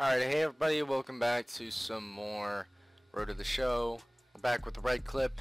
Alright, hey everybody, welcome back to some more Road to the Show. We're back with the red clip.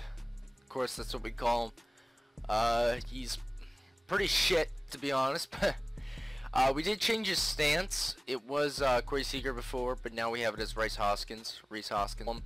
Of course, that's what we call him. Uh, he's pretty shit, to be honest. uh, we did change his stance. It was uh, Corey Seager before, but now we have it as Rice Hoskins. Rhys Hoskins.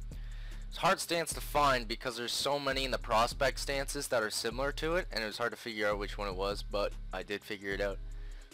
It's hard stance to find because there's so many in the prospect stances that are similar to it, and it was hard to figure out which one it was, but I did figure it out.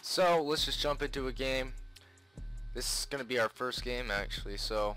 So, let's just jump into a game. This is going to be our first game actually, so.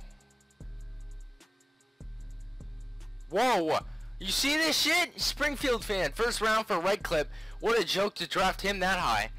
Whoa! You see this shit? Springfield fan, first round for Red Clip. What a joke to draft him that high.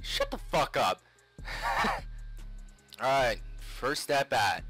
Shut the fuck up. Alright, first at bat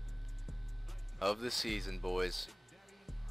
of the season, boys.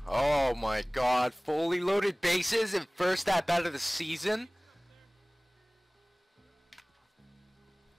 Oh my god, fully loaded bases and first at bat of the season?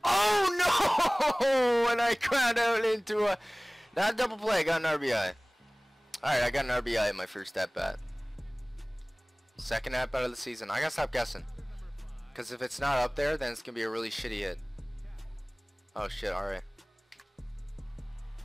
Oh no! and I ground out into a not double play. I got an RBI. All right, I got an RBI in my first at bat. Second at bat of the season. I gotta stop guessing. Cause if it's not up there, then it's gonna be a really shitty hit. Oh shit! All right.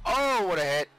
Oh, what a hit!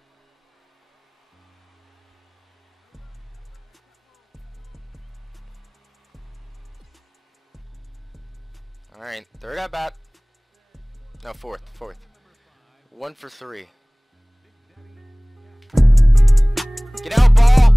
All right, third at bat. No, fourth, fourth. One for three. Get out, ball!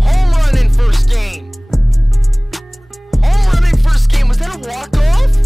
Home run in first game! Home run in first game, was that a walk-off?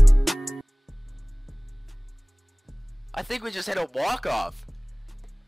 I think we just had a walk-off.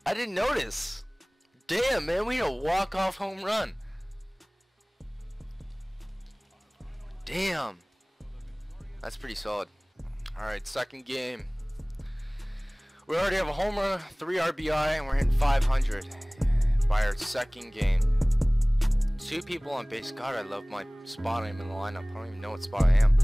I didn't notice. Damn, man, we had a walk-off home run. Damn. That's pretty solid. Alright, second game. We already have a homer, 3 RBI, and we're hitting 500 by our second game. Two people on base. God, I love my spot I'm in the lineup. I don't even know what spot I am.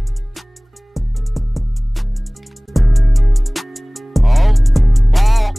Oh, ball,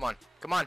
Come on, come on.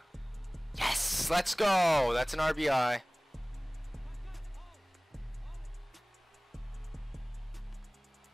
Yes, let's go. That's an RBI.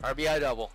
RBI double.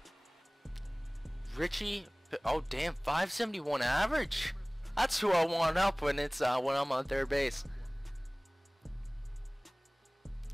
Richie, oh damn, 571 average. That's who I want up when it's uh, when I'm on third base.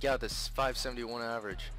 Yeah, this 571 average.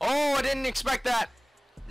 Oh, I didn't expect that.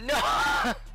No.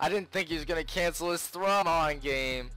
I didn't think he was gonna cancel his throw on game.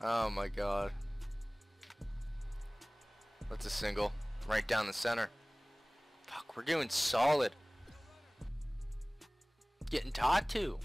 Oh my god. That's a single. Right down the center. Fuck, we're doing solid. Getting talked to.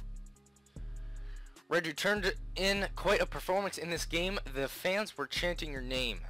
You turned in quite a performance in this game. The fans were chanting your name.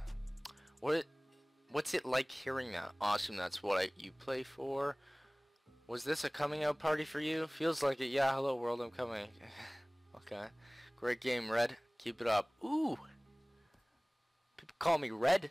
What? What's it like hearing that? Awesome, that's what I, you play for. Was this a coming out party for you? Feels like it. Yeah, hello world, I'm coming. okay. Great game, Red. Keep it up. Ooh. People call me Red.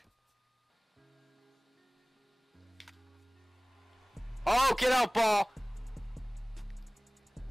Oh, get out, ball.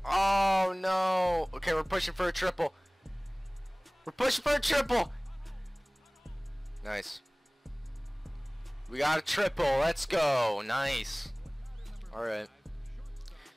Oh, no. Okay, we're pushing for a triple. We're pushing for a triple. Nice. We got a triple. Let's go. Nice. Alright.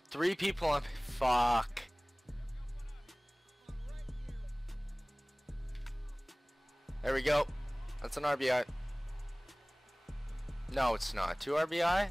Three people on Fuck. There we go. That's an RBI. No, it's not. Two RBI?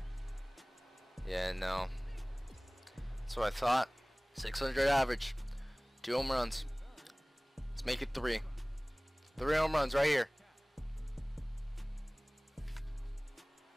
Yeah, no. That's what I thought. 600 average. Two home runs. Let's make it three. Three home runs right here.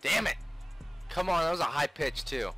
Damn it! Come on, that was a high pitch too.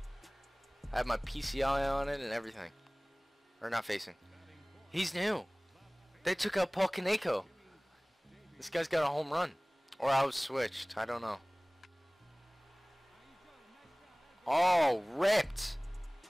I have my PCI on it and everything. Or not facing. He's new. They took out Paul Kaneko. This guy's got a home run. Or I was switched. I don't know. Oh, ripped.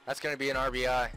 That's going to be an RBI.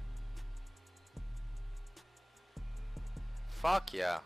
Fuck yeah.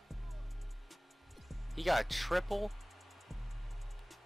He got a triple?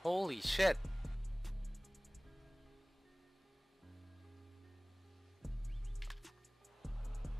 Holy shit.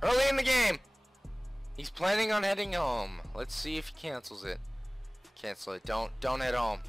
Early in the game. He's planning on heading home. Let's see if he cancels it. Cancel it. Don't don't head home.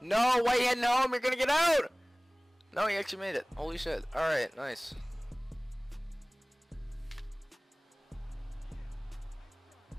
No, why are you heading home? You're gonna get out! No, he actually made it. Holy shit. Alright, nice.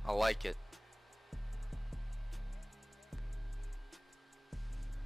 I like it.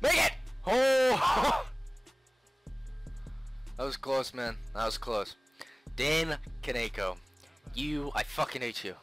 Make it! Oh! that was close, man. That was close. Dan Kaneko. You, I fucking hate you.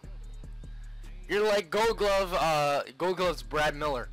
You're like Gold Glove, uh, Gold Glove's Brad Miller.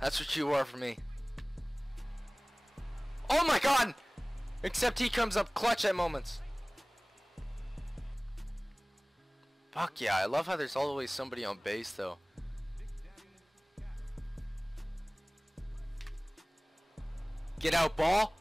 That's what you are for me. Oh my god! Except he comes up clutch at moments. Fuck yeah, I love how there's always somebody on base though. Get out ball!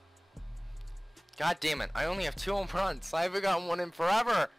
God damn it, I only have two home runs. I haven't gotten one in forever.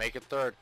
Make it third.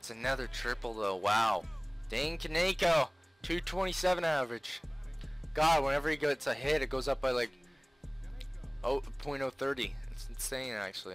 It's another triple though, wow. Dane Kaneko, 227 average. God, whenever he gets a hit, it goes up by like oh, oh, 0.030. It's insane, actually.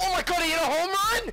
Oh my god, he hit a home run!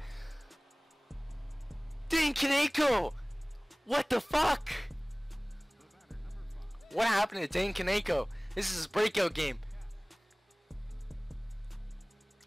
Dane Kaneko! What the fuck? What happened to Dane Kaneko? This is his breakout game.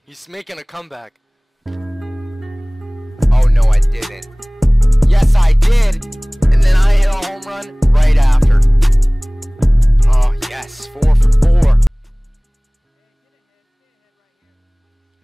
He's making a comeback. Oh no, I didn't. Yes, I did. And then I hit a home run right after. Oh yes, four for four.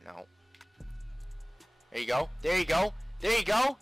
No. There you go. There you go. There you go.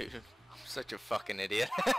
Dude, I'm such a fucking idiot.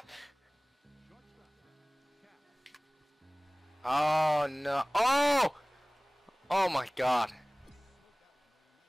Oh no. Oh! Oh my god.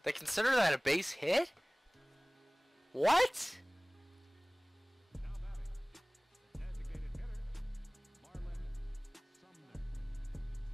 They consider that a base hit? What?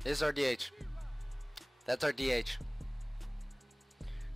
This is our DH. That's our DH.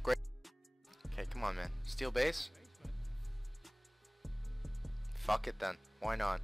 Great. Okay, come on, man. Steal base? Fuck it then. Why not?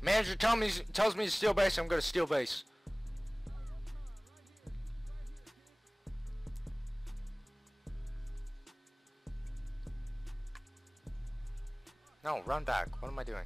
Manager tell me, tells me to steal base, I'm going to steal base. No, run back. What am I doing?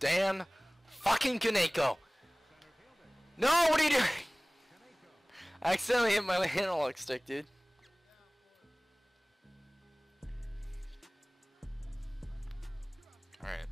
Dan fucking Kaneko. No, what are you doing? I accidentally hit my analog stick, dude. Alright.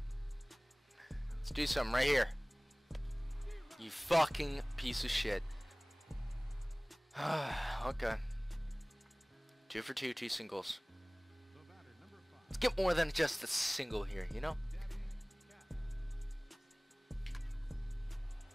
Let's do something right here. You fucking piece of shit. okay. Two for two, two singles. Let's get more than just a single here, you know?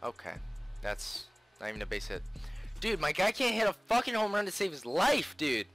Okay. That's not even a base hit. Dude, my guy can't hit a fucking home run to save his life, dude.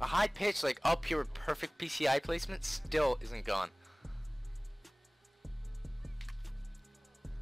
A high pitch, like up here with perfect PCI placement, still isn't gone.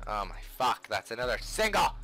Oh my fuck, that's another single!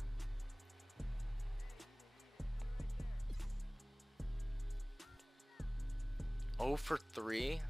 Oh for 3?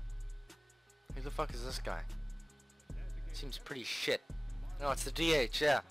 Who the fuck is this guy? Seems pretty shit. No, it's the DH, yeah.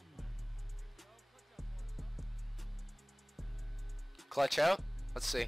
Clutch out? Let's see.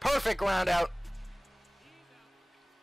Perfect ground out.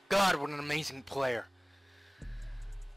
God, what an amazing player.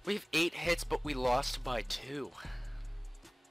We have eight hits, but we lost by two.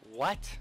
What?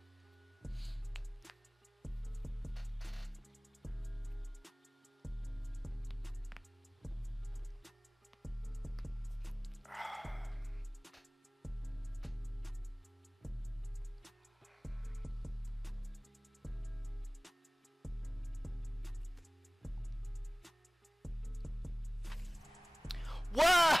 What?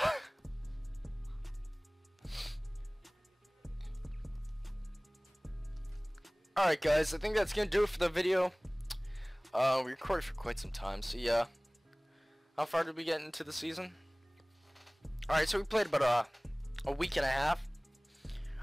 Alright guys, I think that's gonna do it for the video. Uh, we recorded for quite some time, so yeah. How far did we get into the season? Alright, so we played about a, a week and a half.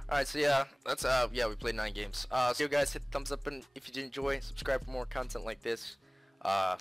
Alright, so yeah, that's, uh, yeah, we played nine games. Uh, so you guys hit thumbs up and if you did enjoy, subscribe for more content like this. Uh,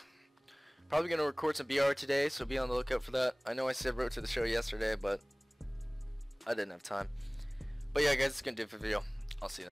probably gonna record some BR today, so be on the lookout for that. I know I said Road to the Show yesterday, but I didn't have time. But yeah, guys, it's gonna do it for the video. I'll see you.